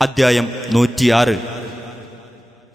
അദ്ധ്യായം നൂറ്റിയാറ്.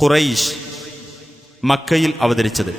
ഖുറൈഷ് മക്കയിൽ അവതരിച്ചത്.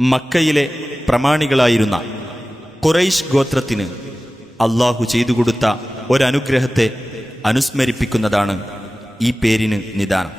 മക്കയിലെ പ്രമാണികളായിരുന്ന ഖുറൈഷ് ഗോത്രത്തിന് അള്ളാഹു ചെയ്തു കൊടുത്ത ഒരനുഗ്രഹത്തെ അനുസ്മരിപ്പിക്കുന്നതാണ് ഈ പേരിന് നിദാനം.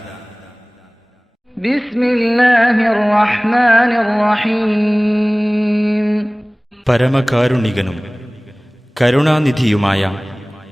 പരമകാരുണികനും കരുണാനിധിയുമായ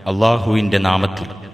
അള്ളാഹുവിന്റെ നാമത്തിൽ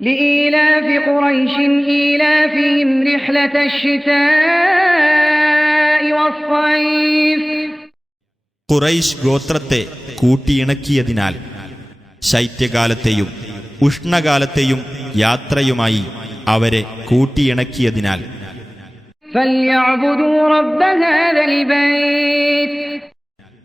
لإيلاف قريش إيلافهم رحلة الشتاء والصيف ഖുറൈഷ് ഗോത്രത്തെ കൂട്ടിയിണക്കിയതിനാൽ ശൈത്യകാലത്തെയും ഉഷ്ണകാലത്തെയും യാത്രയുമായി അവരെ കൂട്ടിയിണക്കിയതിനാൽ فليعبدوا رب هذا البيت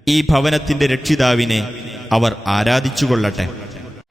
ഈ ഭവനത്തിന്റെ രക്ഷിതാവിനെ അവർ ആരാധിച്ചുകൊള്ളട്ടെ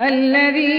الذي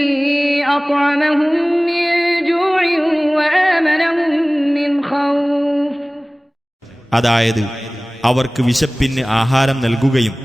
أطعمهم من جوع وآمنهم من خوف അതായത് അവർക്ക് വിശപ്പിന് ആഹാരം നൽകുകയും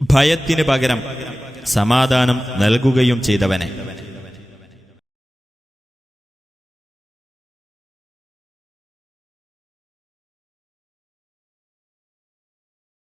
ഭയത്തിന് പകരം സമാധാനം നൽകുകയും ചെയ്തവനെ